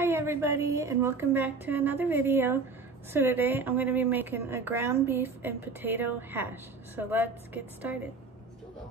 Hi everybody and welcome back to another video. So today I'm going to be making a ground beef and potato hash. So let's get started.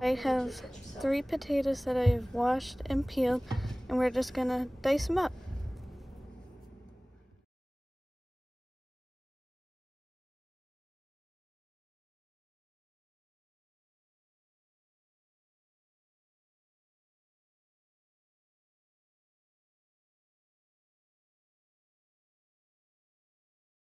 I have three potatoes that I've washed and peeled and we're just going to dice them up.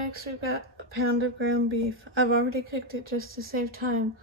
Next we've got a pound of ground beef. I've already cooked it just to save time.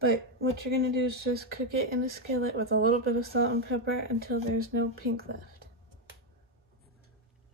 But what you're gonna do is just cook it in a skillet with a little bit of salt and pepper until there's no pink left.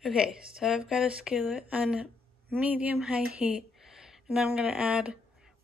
Okay, so I've got a skillet on medium high heat and I'm gonna add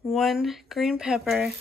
one green pepper,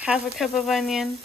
half a cup of onion,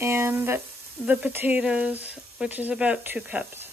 and the potatoes, which is about two cups.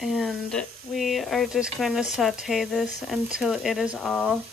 And we are just going to saute this until it is all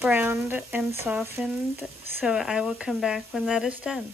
browned and softened. So I will come back when that is done.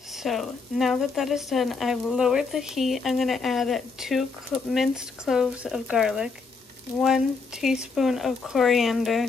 So now that that is done, I've lowered the heat. I'm going to add two cl minced cloves of garlic, one teaspoon of coriander,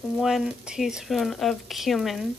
one teaspoon of cumin,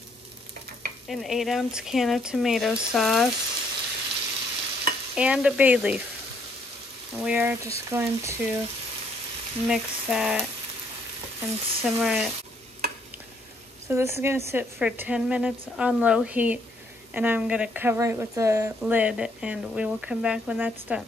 an 8 ounce can of tomato sauce, and a bay leaf. And we are just going to mix that and simmer it. So this is going to sit for 10 minutes on low heat and I'm going to cover it with a lid and we will come back when that's done.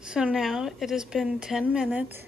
So now it has been 10 minutes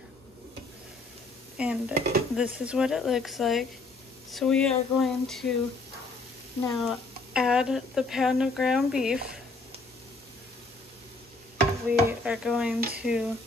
and this is what it looks like. So we are going to now add the pound of ground beef. We are going to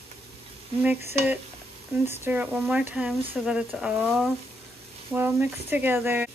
mix it and stir it one more time so that it's all well mixed together.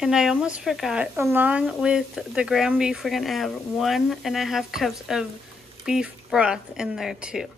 And I almost forgot, along with the ground beef, we're gonna add one and a half cups of beef broth in there too.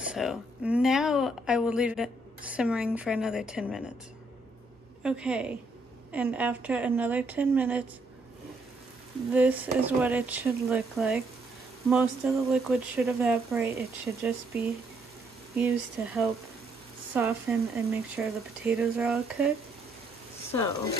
So now I will leave it simmering for another 10 minutes. Okay, and after another 10 minutes, this is what it should look like. Most of the liquid should evaporate. It should just be used to help soften and make sure the potatoes are all cooked. So,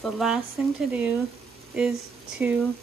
the last thing to do is to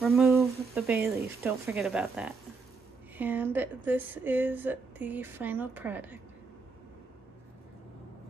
remove the bay leaf. Don't forget about that. And this is the final product.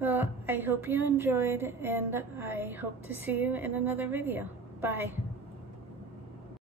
Well, I hope you enjoyed and I hope to see you in another video. Bye.